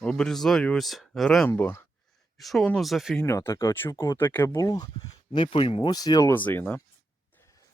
Обрізаю ось рембо. І що воно за фігня така? Чи в кого таке було? Не пойму. Ось є лозина.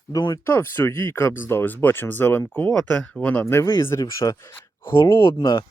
Думаю, та все, їй капзда. Ось бачимо зеленкувате, вона не визрівша, холодна.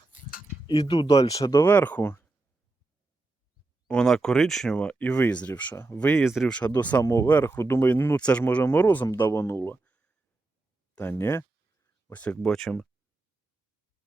Іду далі доверху. Вона коричнева і визрівша. Визрівша до самого верху. Думаю, ну це ж може морозом давануло. Та ні. Ось як бачимо,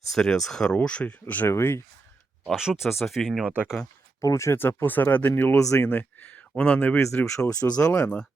срез хороший, живий. А що це за фігня така? Получається, посередині лозини. Вона не визрівша ось зелена.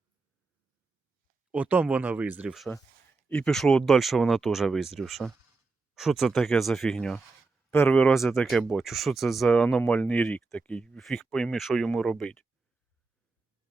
Отам вона визрівша. І пішло далі вона теж визрівша. Що це таке за фігня? Перший раз я таке бачу. Що це за аномальний рік такий? Фіг пойми, що йому робить.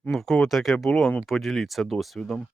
Ну, в кого таке було, ну поділіться досвідом.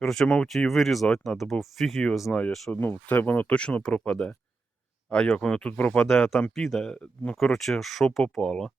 Коротше, мабуть, її вирізати треба, бо фіг його знає, що ну, те воно точно пропаде. А як воно тут пропаде, там піде. Ну, коротше, що попало.